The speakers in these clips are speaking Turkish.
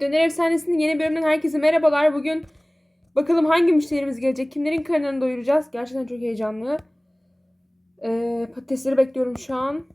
Döner Efsanesi'nin yeni bölümünden herkese merhabalar. Bugün bakalım hangi müşterimiz gelecek, kimlerin karnını doyuracağız. Gerçekten çok heyecanlı. Ee, patatesleri bekliyorum şu an.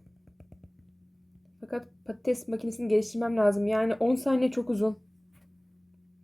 Fakat patates makinesini geliştirmem lazım. Yani 10 saniye çok uzun.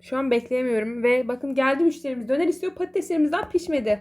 Şu an bekleyemiyorum ve bakın geldi müşterimiz. Döner istiyor patateslerimiz daha pişmedi.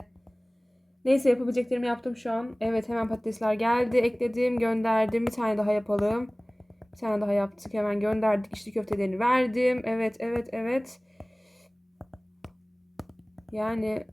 Neyse yapabileceklerimi yaptım şu an. Evet hemen patatesler geldi. Ekledim, gönderdim. Bir tane daha yapalım. Bir tane daha yaptık. Hemen gönderdik. İçli köftelerini verdim. Evet, evet, evet. Yani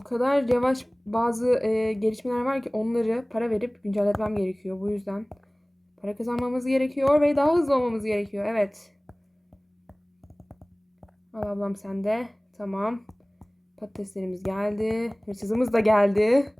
o kadar yavaş bazı e, gelişmeler var ki onları para verip güncelletmem gerekiyor. Bu yüzden para kazanmamız gerekiyor ve daha hızlı olmamız gerekiyor. Evet. Al ablam sen de. Tamam. Patateslerimiz geldi. Hırsızımız da geldi.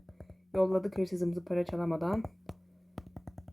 Yolladık hırsızımızı para çalamadan.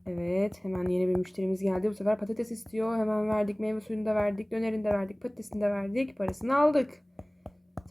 Evet hemen yeni bir müşterimiz geldi. Bu sefer patates istiyor. Hemen verdik. Meyve suyunu da verdik. Dönerini de verdik. Patatesini de verdik. Parasını aldık.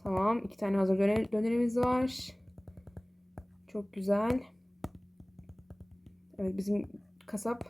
Tamam. iki tane hazır döner, dönerimiz var. Çok güzel. Evet bizim kasap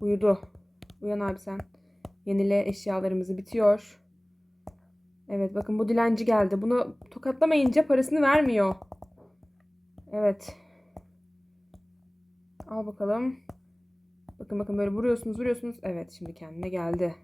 uyudu. Uyan abi sen. Yenile eşyalarımızı bitiyor. Evet bakın bu dilenci geldi. Bunu tokatlamayınca parasını vermiyor. Evet. Al bakalım. Bakın bakın böyle vuruyorsunuz vuruyorsunuz. Evet şimdi kendine geldi.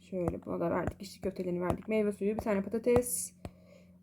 Şöyle buna da verdik. İçli köftelerini verdik. Meyve suyu. Bir tane patates.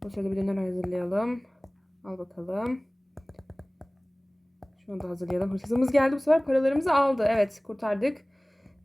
Bu sırada bir döner hazırlayalım. Al bakalım. Şunu da hazırlayalım. Hırsızımız geldi bu sefer paralarımızı aldı. Evet kurtardık.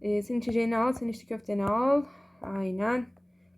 Ee, senin içeceğini al. Senin içli köfteni al. Aynen.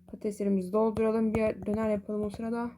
Patateslerimizi dolduralım. Bir döner yapalım o sırada.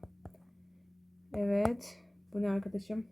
Evet. Bu ne arkadaşım?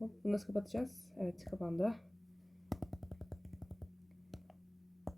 Hop, bunu nasıl kapatacağız? Evet kapandı.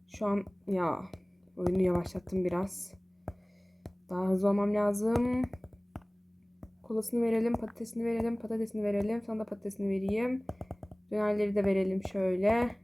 Şu an ya oyunu yavaşlattım biraz. Daha hızlı olmam lazım. Kolasını verelim, patatesini verelim, patatesini verelim. Sana da patatesini vereyim. Dönerleri de verelim şöyle.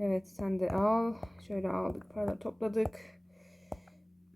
Evet sen de al. Şöyle aldık. Paraları topladık.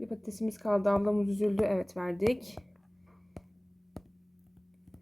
Bir patatesimiz kaldı. Ablamız üzüldü. Evet verdik.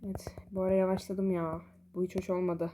Evet bu ara yavaşladım ya. Bu hiç hoş olmadı.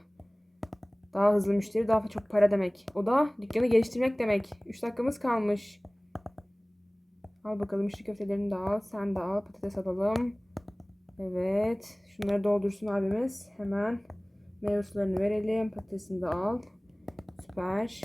Daha hızlı müşteri daha çok para demek. O da dükkanı geliştirmek demek. 3 dakikamız kalmış. Al bakalım içli köftelerini de al. Sen de al. Patates alalım. Evet. Şunları doldursun abimiz. Hemen meyve verelim. Patatesini de al. Süper.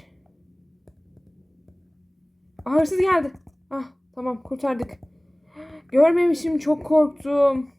Aa, hırsız geldi. Ah tamam kurtardık. Görmemişim çok korktum.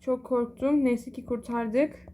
Çok korktum. Neyse ki kurtardık.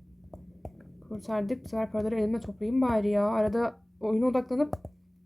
Kurtardık. Bu sefer paraları elimle toplayayım bari ya. Arada oyuna odaklanıp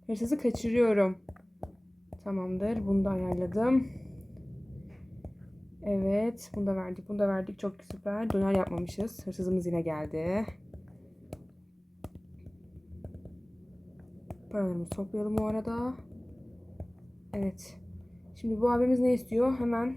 hırsızı kaçırıyorum. Tamamdır. Bunu da ayarladım. Evet. Bunu da verdik. Bunu da verdik. Çok süper. Döner yapmamışız. Hırsızımız yine geldi. Paralarımızı toplayalım o arada. Evet. Şimdi bu abimiz ne istiyor? Hemen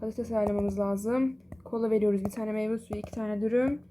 patates ayarlamamız lazım. Kola veriyoruz. Bir tane meyve suyu, iki tane dürüm.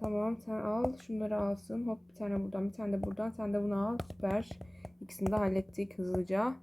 Tamam sen al. Şunları alsın. Hop bir tane buradan, bir tane de buradan. Sen de bunu al. Süper. İkisini de hallettik hızlıca.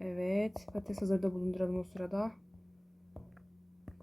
Evet. Patates hazırda bulunduralım o sırada.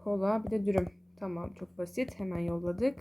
Kola bir de dürüm. Tamam çok basit. Hemen yolladık.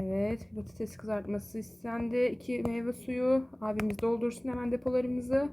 Evet. Patates kızartması istendi. İki meyve suyu. Abimiz doldursun hemen depolarımızı.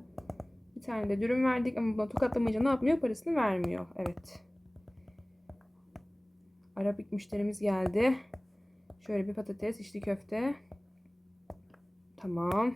Bir tane de dürüm verdik ama buna tokatlamayınca ne yapmıyor? Parasını vermiyor. Evet. Arabik müşterimiz geldi. Şöyle bir patates, içli köfte. Tamam.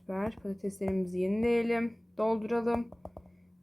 Süper. Patateslerimizi yenileyelim. Dolduralım.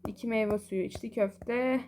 İki meyve suyu, içli köfte.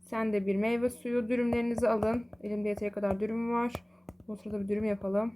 Sen de bir meyve suyu. Dürümlerinizi alın. Elimde yeteri kadar dürüm var. O sırada bir dürüm yapalım.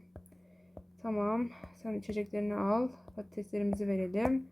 Tamam. Sen içeceklerini al. Patateslerimizi verelim.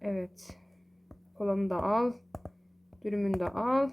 Evet. Kolanı da al. Dürümünü de al.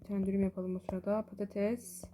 Bir tane dürüm yapalım o sırada. Patates.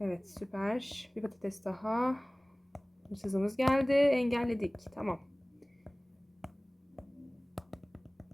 Evet süper. Bir patates daha. Hırsızımız geldi. Engelledik. Tamam.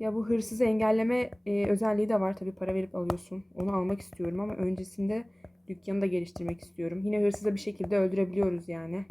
Ya bu hırsızı engelleme e, özelliği de var. Tabii para verip alıyorsun. Onu almak istiyorum ama öncesinde dükkanı da geliştirmek istiyorum. Yine hırsızı bir şekilde öldürebiliyoruz yani.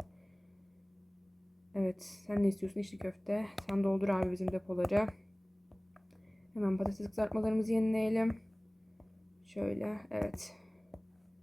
Evet sen ne istiyorsun içli köfte. Sen doldur abi bizim depoları. Hemen patates kızartmalarımızı yenileyelim. Şöyle evet.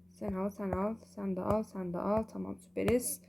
Sen al sen al. Sen de al sen de al. Tamam süperiz.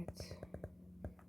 Evet.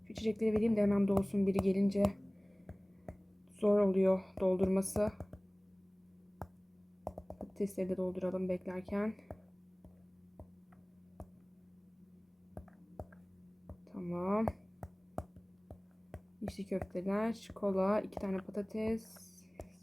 Şu içecekleri vereyim de hemen dolsun biri gelince. Zor oluyor doldurması. Patatesleri de dolduralım beklerken. Tamam. İçli köfteler, kola, iki tane patates.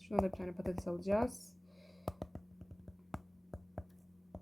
Şuna da bir tane patates alacağız.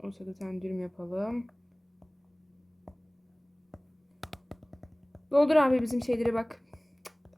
O sırada tane dürüm yapalım. Doldur abi bizim şeyleri bak.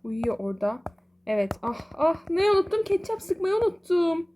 Uyuyor orada. Evet. Ah ah ne unuttum? Ketçap sıkmayı unuttum.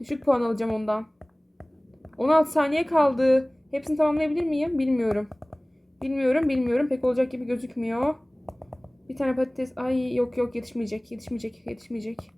Düşük puan alacağım ondan. 16 saniye kaldı. Hepsini tamamlayabilir miyim? Bilmiyorum. Bilmiyorum, bilmiyorum. Pek olacak gibi gözükmüyor. Bir tane patates. Ay yok yok yetişmeyecek. Yetişmeyecek. Yetişmeyecek.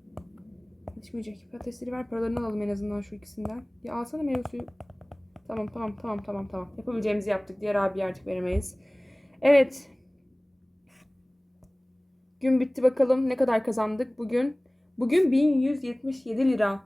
Yetişmeyecek. Patatesleri ver paralarını alalım en azından şu ikisinden. Ya alsana meyve suyu. Tamam tamam tamam tamam tamam. Yapabileceğimizi yaptık. Diğer abi artık veremeyiz. Evet. Gün bitti bakalım ne kadar kazandık bugün. Bugün 1177 lira.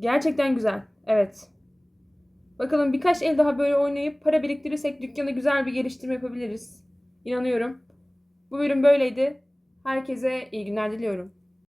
Gerçekten güzel. Evet. Bakalım birkaç el daha böyle oynayıp para biriktirirsek dükkana güzel bir geliştirme yapabiliriz. İnanıyorum. Bu bölüm böyleydi. Herkese iyi günler diliyorum.